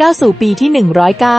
ก้าวสู่ปีที่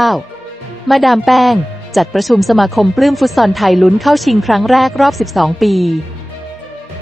109 มาดามแป้ง จัดประชุมสมาคมปลื้มฟุตซอลไทยลุ้นเข้าชิงครั้งแรกรอบ 12 ปี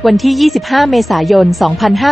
วันที่ 25 เมษายน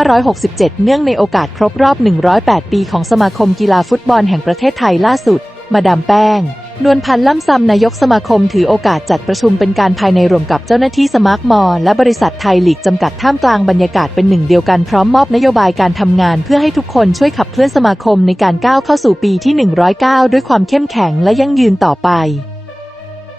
2567 เนื่องในโอกาสครบรอบ 108 ปีของสมาคมกีฬาฟุตบอลแห่งประเทศไทยล่าสุด มาดามแป้ง นวลพันธ์ล่ำซำนายกสมาคมถือโอกาสจัดประชุมเป็นการภายในรวมกับเจ้าหน้าที่สมาร์ทมอลและบริษัทไทยลีกจำกัดท่ามกลางบรรยากาศเป็นหนึ่งเดียวกันพร้อมมอบนโยบายการทำงานเพื่อให้ทุกคนช่วยขับเคลื่อนสมาคมในการก้าวเข้าสู่ปีที่ 109 ด้วยความเข้มแข็งและยั่งยืนต่อไป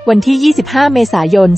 วันที่ 25 เมษายน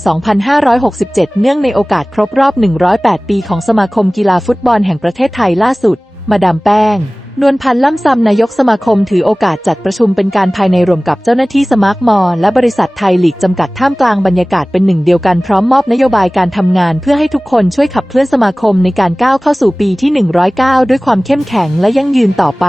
2567 เนื่องในโอกาสครบรอบ 108 ปีของสมาคมกีฬาฟุตบอลแห่งประเทศไทยล่าสุด มาดามแป้ง นวลพันธ์ล่ำซำนายกสมาคมถือโอกาสจัดประชุมเป็นการภายในรวมกับเจ้าหน้าที่สมาร์ทมอลและบริษัทไทยลีกจำกัดท่ามกลางบรรยากาศเป็นหนึ่งเดียวกันพร้อมมอบนโยบายการทำงาน เพื่อให้ทุกคนช่วยขับเคลื่อนสมาคมในการก้าวเข้าสู่ปีที่ 109 ด้วยความเข้มแข็งและยั่งยืนต่อไป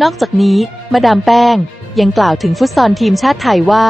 นอกจากนี้ มาดามแป้ง ยังกล่าวถึงฟุตซอลทีมชาติไทยว่า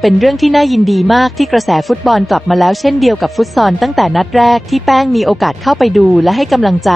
เป็นเรื่องที่น่ายินดีมากที่กระแสฟุตบอลกลับมาแล้วเช่นเดียวกับฟุตซอลตั้งแต่นัดแรกที่แป้งมีโอกาสเข้าไปดูและให้กำลังใจ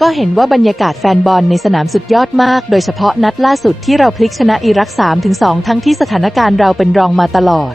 ก็เห็นว่าบรรยากาศแฟนบอลในสนามสุดยอดมาก โดยเฉพาะนัดล่าสุดที่เราพลิกชนะอิรัก 3-2 ทั้งที่สถานการณ์เราเป็นรองมาตลอด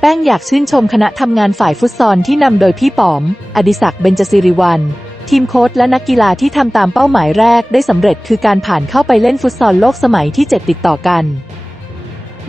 แป้งอยากชื่นชมคณะทำงานฝ่ายฟุตซอลที่นำโดยพี่ป๋อม อดิศักดิ์เบญจศิริวัลทีมโค้ชและนักกีฬาที่ทำตามเป้าหมายแรกได้สำเร็จคือการผ่านเข้าไปเล่นฟุตซอลโลกสมัยที่ 7 ติดต่อกัน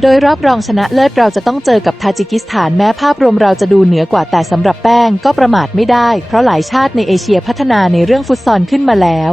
โดยรอบรองชนะเลิศเราจะต้องเจอกับทาจิกิสถานแม้ภาพรวมเราจะดูเหนือกว่าแต่สำหรับแป้งก็ประมาทไม่ได้ เพราะหลายชาติในเอเชียพัฒนาในเรื่องฟุตซอลขึ้นมาแล้ว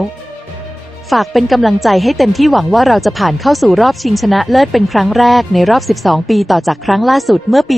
ฝากเป็นกำลังใจให้เต็มที่หวังว่าเราจะผ่านเข้าสู่รอบชิงชนะเลิศเป็นครั้งแรกในรอบ 12 ปีต่อจากครั้งล่าสุดเมื่อปี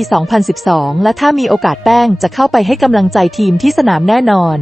2012 และถ้ามีโอกาสแป้งจะเข้าไปให้กำลังใจทีมที่สนามแน่นอน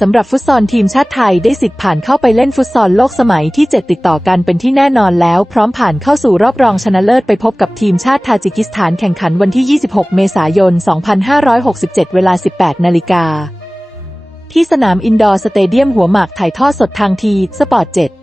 สำหรับฟุตซอลทีมชาติไทยได้สิทธิ์ผ่านเข้าไปเล่นฟุตซอลโลกสมัยที่ 7 ติดต่อกันเป็นที่แน่นอนแล้ว พร้อมผ่านเข้าสู่รอบรองชนะเลิศไปพบกับทีมชาติทาจิกิสถานแข่งขันวันที่ 26 เมษายน 2567 เวลา 18 นาฬิกาที่สนามอินดอร์สเตเดียมหัวหมากถ่ายทอดสดทางทีสปอร์ต7